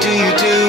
what do you do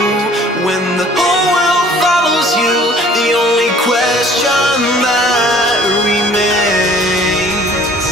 when the whole world follows you? The only question that remains.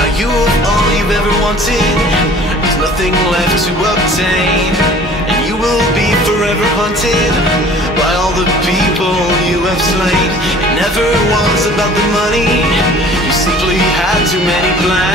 Now you have all you've ever wanted. There's nothing left to obtain. And you will be forever haunted by all the people you have slain. It never was about the money. You simply had too many plans.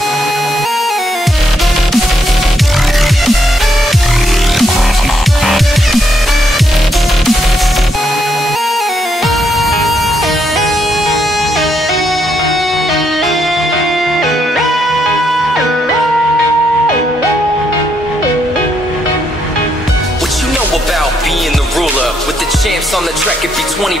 On the track, it'd be 20%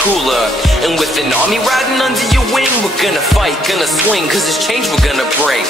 cooler. And with an army riding under your wing, we're gonna fight, gonna swing, cause it's change we're gonna bring.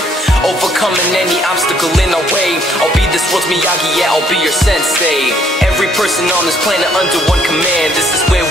Overcoming any obstacle in our way. I'll be this world's Miyagi, yeah, I'll be your sensei. Every person on this planet under one command. This is where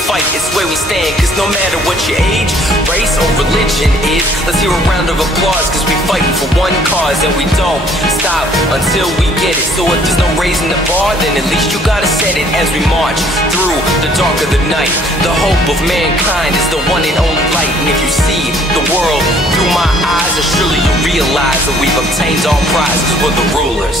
it's where we stand. Cause no matter what your age, race, or religion is, let's hear a round of applause, cause we fighting for one cause. And we don't stop until we get it. So if there's no raising the bar, then at least you gotta set it as we march through the dark of the night. The hope of mankind is the one and only light. And if you see the world through my eyes, then surely you realize that we've obtained our prize. We're the rulers.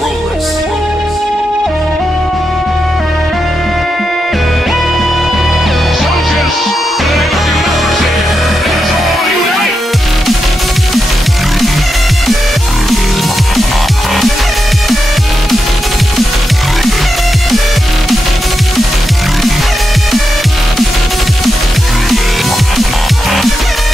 Rulers.